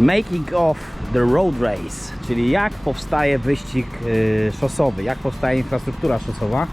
Making of the road race, czyli jak powstaje wyścig y, szosowy, jak powstaje infrastruktura szosowa.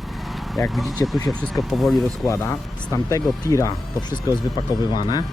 Jak widzicie, tu się wszystko powoli rozkłada. Z tamtego tira to wszystko jest wypakowywane.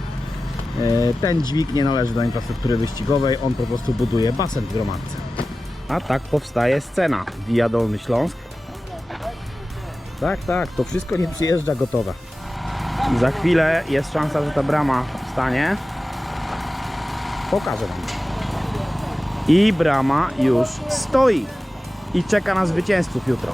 Y, Ten dźwig nie należy do infrastruktury wyścigowej, on po prostu buduje basen w gromadce. A tak powstaje scena Via Dolny Śląsk. Tak, tak, to wszystko nie przyjeżdża gotowe. Za chwilę jest szansa, że ta brama stanie. Pokażę wam. I brama już stoi. I czeka na zwycięzców jutro.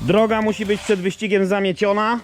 Droga musi być przed wyścigiem zamieciona.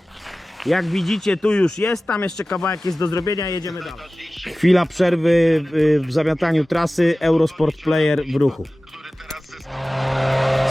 Jak widzicie, tu już jest, tam jeszcze kawałek jest do zrobienia, jedziemy dalej. Chwila przerwy w, zamiataniu trasy, Eurosport Player w ruchu.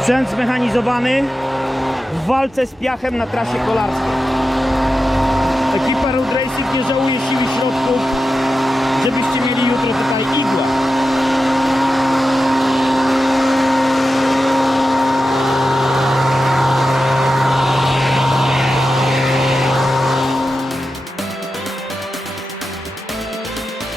Sprzęt zmechanizowany w walce z piachem na trasie kolarskiej. Ekipa Road Racing nie żałuje sił i środków,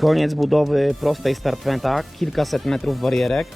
Koniec budowy prostej startmenta, kilkaset metrów barierek.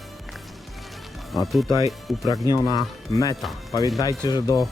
A tutaj upragniona meta. Pamiętajcie, że do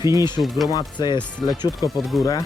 finiszu w gromadce jest leciutko pod górę.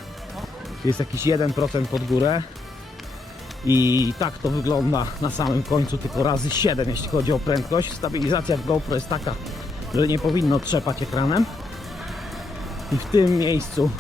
Jest jakiś 1% pod górę. I tak to wygląda na samym końcu, tylko razy 7 jeśli chodzi o prędkość. Stabilizacja w GoPro jest taka, że nie powinno trzepać ekranem. I w tym miejscu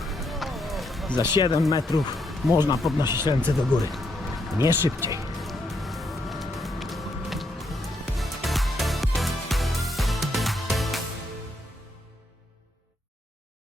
za 7 metrów można podnosić ręce do góry. Nie szybciej.